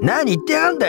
何言ってやがんだ。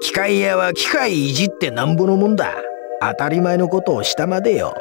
機械屋は機械いじってなんぼのもんだ。当たり前のことをしたまでよ。はい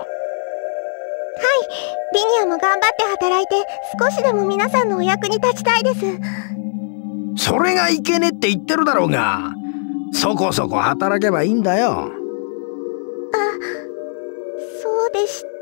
リニアも頑張って働いて少しでも皆さんのお役に立ちたいです。それがいけねって言ってるだろうが。そこそこ働けばいいんだよ。あそうでした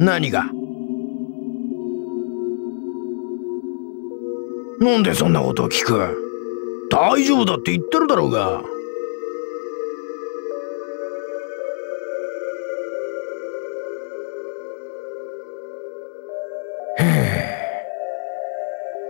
何が？なんでそんなことを聞く？大丈夫だって言ってるだろうが。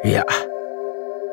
いや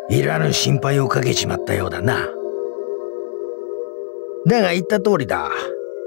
いらぬ心配をかけちまったようだな。だが言った通りだ。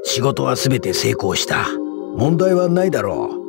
仕事は全て成功した。問題はないだろう。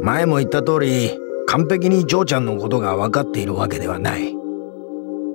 前も言った通り完璧にジョーちゃんのことが分かっているわけではない。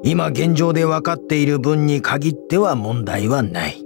今現状で分かっている分に限っては問題はない。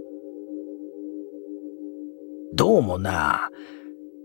どうもな。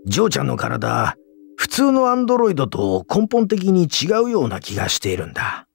ジョーちゃんの体普通のアンドロイドと根本的に違うような気がしているんだ。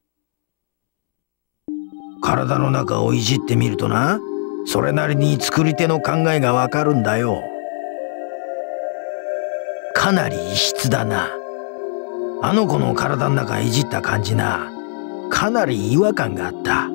体の中をいじってみるとな。それなりに作り手の考えがわかるんだよ。かなり異質だな。あの子の体の中いじった感じな。かなり違和感があった。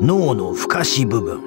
脳の不可視部分。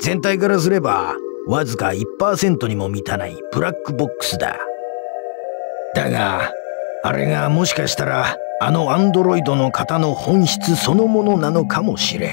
全体からすればわずか1%にも満たないブラックボックスだ。だがあれがもしかしたらあのアンドロイドの型の本質そのものなのかもしれん。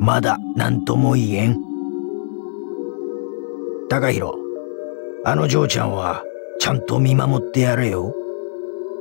まだ何とも言えん。高弘あの嬢ちゃんはちゃんと見守ってやれよ。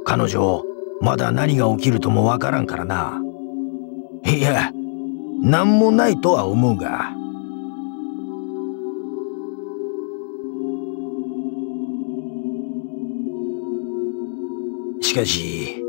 彼女まだ何が起きるともわからんからな。いや何もないとは思うが。しかし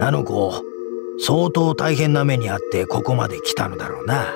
あの子相当大変な目にあってここまで来たのだろうな。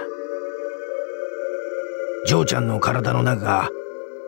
嬢ちゃんの体の中が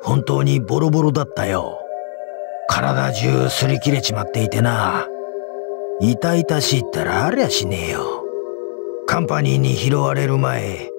本当にボロボロだったよ。体中擦り切れちまっていてな。痛々しいったらありゃしねえよ。カンパニーに拾われる前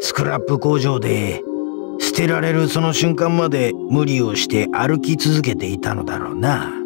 スクラップ工場で捨てられるその瞬間まで無理をして歩き続けていたのだろうな。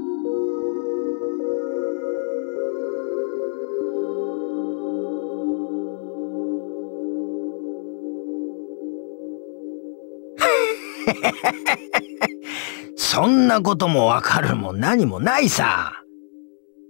そんなこともわかるも何もないさ。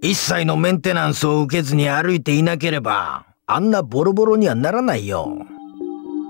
一切のメンテナンスを受けずに歩いていなければあんなボロボロにはならないよ。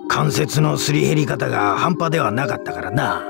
関節のすり減り方が半端ではなかったからな。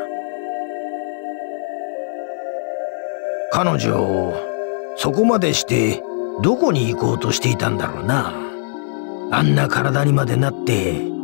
彼女そこまでしてどこに行こうとしていたんだろうな。あんな体にまでなって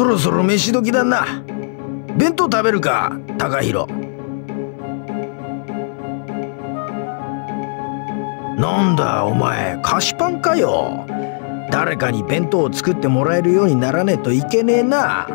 そろそろ飯時だな。弁当食べるか高弘。なんだお前菓子パンかよ。誰かに弁当を作ってもらえるようにならねえといけねえな。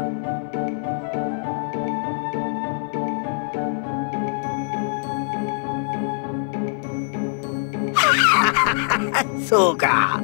そうか。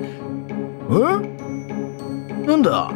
ん？なんだ？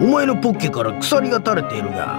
お前のポッケから鎖が垂れているが。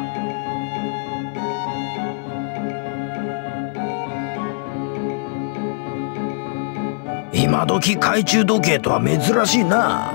今時懐中時計とは珍しいな。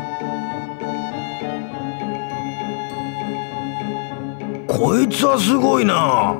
こいつはすごいな。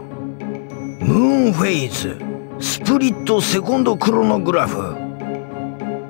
ムーンフェイズ。スプリットセコンドクロノグラフ。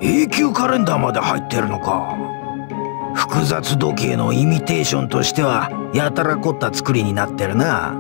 永久カレンダーまで入ってるのか。複雑時計のイミテーションとしてはやたら凝った作りになってるな。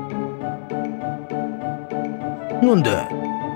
なんで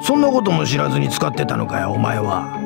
そんなことも知らずに使ってたのかよお前は。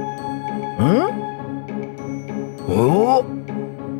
ん？お？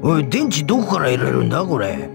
おい電池どこから入れるんだこれ？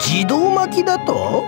自動巻きだと？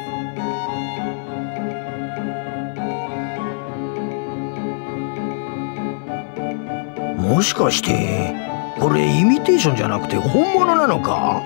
もしかしてこれイミテーションじゃなくて本物なのか？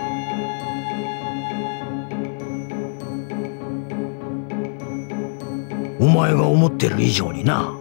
お前が思ってる以上にな。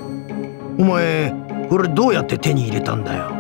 お前これどうやって手に入れたんだよ？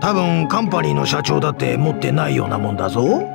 多分カンパニーの社長だって持ってないようなもんだぞ。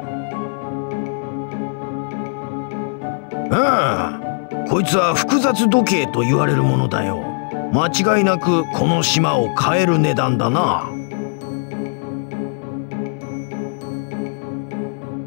ああこいつは複雑時計と言われるものだよ。間違いなくこの島を買える値段だな。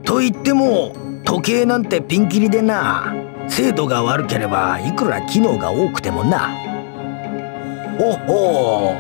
と言っても時計なんてピンキリでな。精度が悪ければいくら機能が多くてもな。ほほ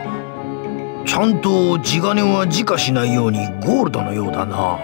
ちゃんと地金は自家しないようにゴールドのようだな。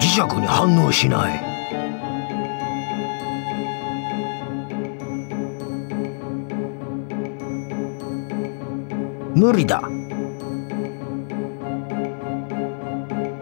磁石に反応しない。無理だ。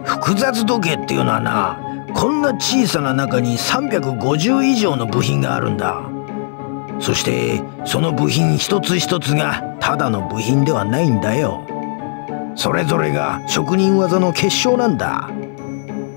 複雑時計っていうのはなこんな小さな中に350以上の部品があるんだ。そしてその部品一つ一つがただの部品ではないんだよ。それぞれが職人技の結晶なんだ。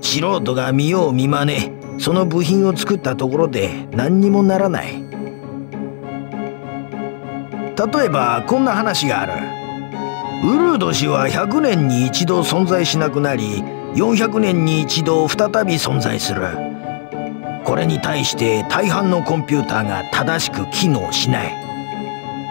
素人が見よう見まねその部品を作ったところで何にもならない。例えばこんな話がある。ウルード氏は100年に一度存在しなくなり400年に一度再び存在する。これに対して大半のコンピューターが正しく機能しない。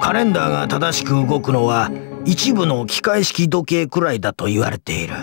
カレンダーが正しく動くのは一部の機械式時計くらいだと言われている。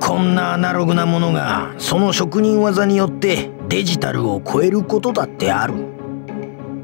こんなアナログなものがその職人技によってデジタルを超えることだってある。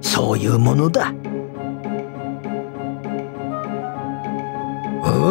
そういうものだ。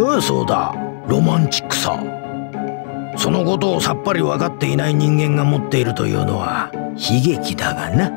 うそうだ。ロマンチックさ。そのことをさっぱり分かっていない人間が持っているというのは悲劇だがな。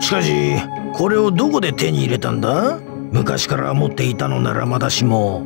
しかしこれをどこで手に入れたんだ？昔から持っていたのならまだしも。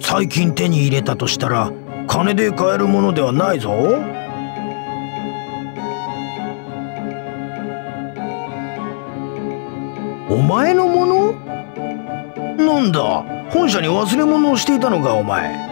最近手に入れたとしたら金で買えるものではないぞ。お前んだ？本社に忘れ物をしていたのかお前。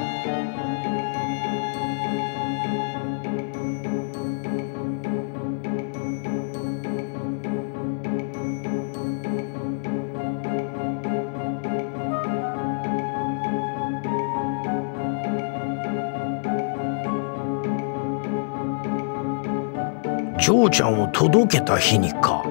嬢ちゃんを届けた日にか。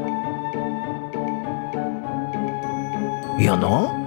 いやな。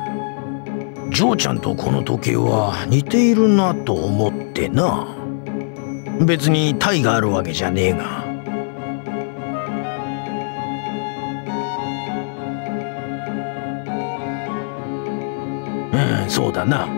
嬢ちゃんとこの時計は似ているなと思ってな。別に体があるわけじゃねえが。うんそうだな。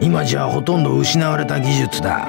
今じゃほとんど失われた技術だ。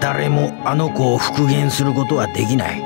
誰もあの子を復元することはできない。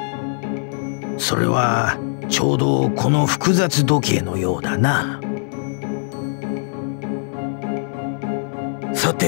それはちょうどこの複雑時計のようだな。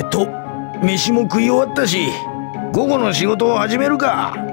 てと飯も食い終わったし午後の仕事を始めるか。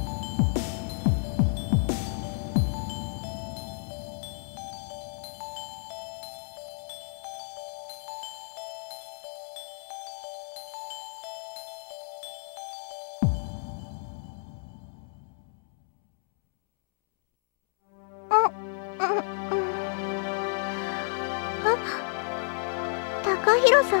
弘さん？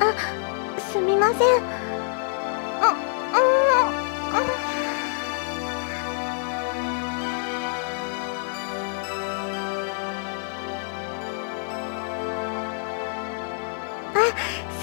あすみません。あ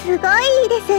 すごいいいです。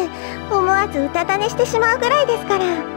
思わずうたた寝してしまうぐらいですから。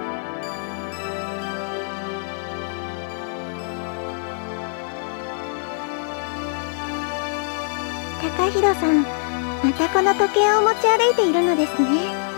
高弘さんまたこの時計を持ち歩いているのですね。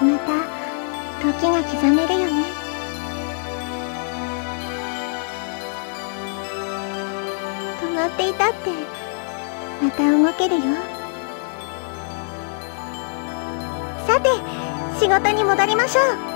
また時が刻めるよね。止まっていたってまた動けるよ。仕事に戻りましょう。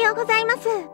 ようございますはい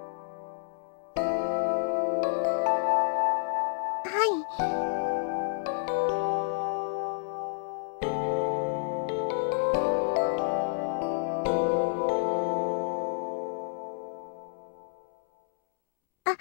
あ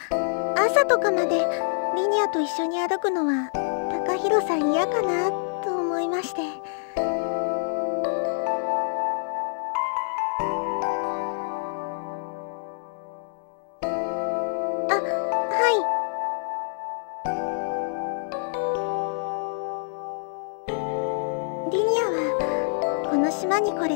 朝とかまでリニアと一緒に歩くのは高弘さん嫌かなと思いまして。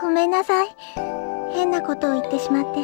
ごめんなさい。変なことを言ってしまって。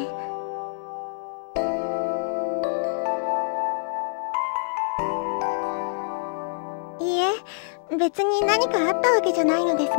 いえ別に何かあったわけじゃないのですが。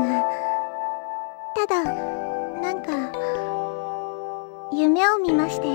ただなんか夢を見まして。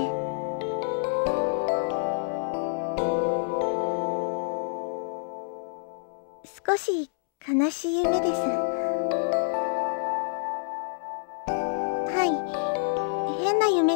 少し悲しい夢です。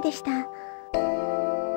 でした。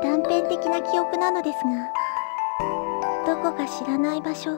断片的な記憶なのですがどこか知らない場所。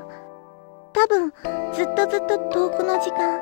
多分ずっとずっと遠くの時間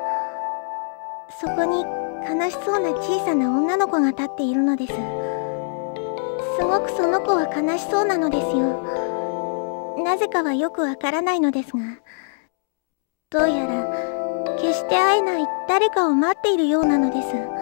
そこに悲しそうな小さな女の子が立っているのです。すごくその子は悲しそうなのですよ。なぜかはよくわからないのですがどうやら決して会えない誰かを待っているようなのです。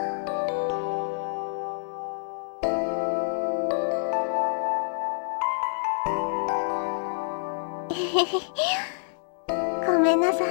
ごめんなさい。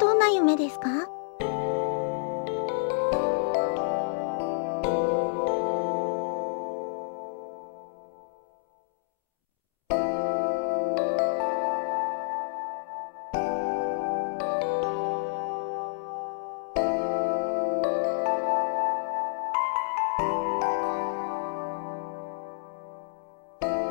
どんな夢ですか？